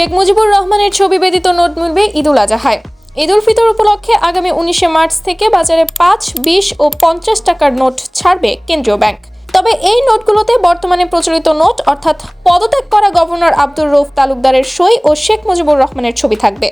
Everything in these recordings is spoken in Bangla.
শেখ মুজিবুর রহমানের ছবি ব্যতীত নোট মিলবে ঈদুল আজহায়। ঈদুল ফিতর উপলক্ষে আগামী উনিশে মার্চ থেকে বাজারে পাঁচ, বিশ ও পঞ্চাশ টাকার নোট ছাড়বে কেন্দ্রীয় ব্যাংক। তবে এই নোটগুলোতে বর্তমানে প্রচলিত নোট, অর্থাৎ পদত্যাগ করা গভর্নর আব্দুর রৌফ তালুকদারের সই ও শেখ মুজিবুর রহমানের ছবি থাকবে।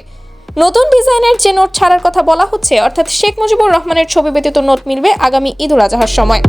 নতুন ডিজাইনের যে নোট ছাড়ার কথা বলা হচ্ছে, অর্থাৎ শেখ মুজিবুর রহমানের ছবি ব্যতীত নোট মিলবে আগামী ঈদুল আজহার সময়।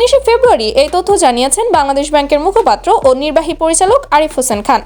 উনিশে ফেব্রুয়ারি এই তথ্য জানিয়েছেন বাংলাদেশ ব্যাংকের মুখপাত্র ও নির্বাহী পরিচালক আরিফ হোসেন খান।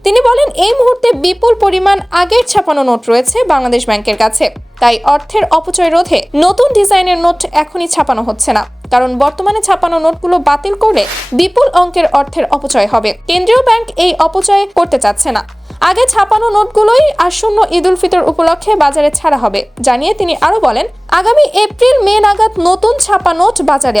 তিনি বলেন, এই মুহূর্তে বিপুল পরিমাণ আগের ছাপানো নোট রয়েছে বাংলাদেশ ব্যাংকের কাছে। তাই অর্থের অপচয় রোধে নতুন ডিজাইনের নোট এখনই ছাপানো হচ্ছে না। কারণ বর্তমানে ছাপানো নোটগুলো বাতিল করলে বিপুল অঙ্কের অর্থের অপচয় হবে। কেন্দ্রীয় ব্যাংক এই অপচয় করতে চাচ্ছে না। আগে ছাপানো নোটগুলোই আসন্ন ঈদুল ফিতর উপলক্ষে বাজারে ছাড়া হবে। জানিয়ে তিনি আরও বলেন, আগামী এপ্রিল মে নাগাদ নতুন ছাপা নোট বাজারে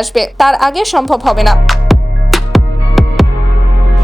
আসবে। তার আগে সম্ভব হবে না।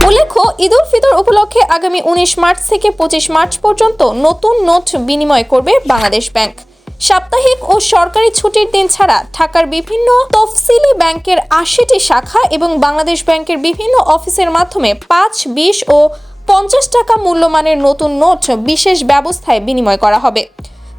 উল্লেখ্য, ঈদুল ফিতর উপলক্ষে আগামী উনিশ মার্চ থেকে পঁচিশ মার্চ পর্যন্ত নতুন নোট বিনিময় করবে বাংলাদেশ ব্যাংক। সাপ্তাহিক ও সরকারি ছুটির দিন ছাড়া ঢাকার বিভিন্ন তফসিলি ব্যাংকের আশিটি শাখা এবং বাংলাদেশ ব্যাংকের বিভিন্ন অফিসের মাধ্যমে পাঁচ, বিশ ও পঞ্চাশ টাকা মূল্যমানের নতুন নোট বিশেষ ব্যবস্থায় বিনিময় করা হবে।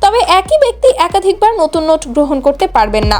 তবে একই ব্যক্তি একাধিকবার নতুন নোট গ্রহণ করতে পারবেন না।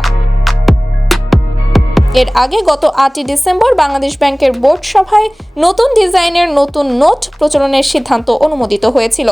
এর আগে গত আটই ডিসেম্বর বাংলাদেশ ব্যাংকের বোর্ড সভায় নতুন ডিজাইনের নতুন নোট প্রচলনের সিদ্ধান্ত অনুমোদিত হয়েছিল।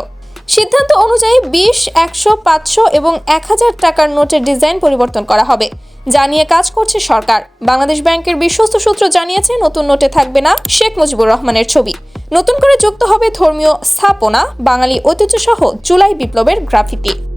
সিদ্ধান্ত অনুযায়ী বিশ, একশো, পাঁচশো এবং এক হাজার টাকার নোটের ডিজাইন পরিবর্তন করা হবে। যা নিয়ে কাজ করছে সরকার। বাংলাদেশ ব্যাংকের বিশ্বস্ত সূত্র জানিয়েছে, নতুন নোটে থাকবে না শেখ মুজিবুর রহমানের ছবি। নতুন করে যুক্ত হবে ধর্মীয় স্থাপনা, বাঙালি ঐতিহ্যসহ জুলাই বিপ্লবের গ্রাফিতি।